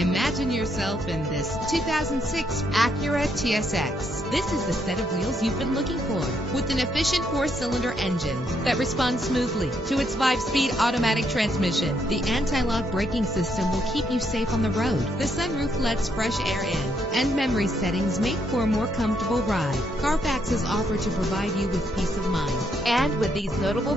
Imagine yourself in this 2006 Acura TSX. This is the set of wheels you've been looking for with an efficient four-cylinder engine that responds smoothly to its five-speed automatic transmission. The anti-lock braking system will keep you safe on the road. The sunroof lets fresh air in and memory settings make for a more comfortable ride. Carfax is offered to provide you with peace of mind. And with these notable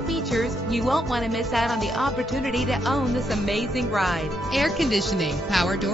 features, you won't want to miss out on the opportunity to own this amazing ride. Air conditioning, power door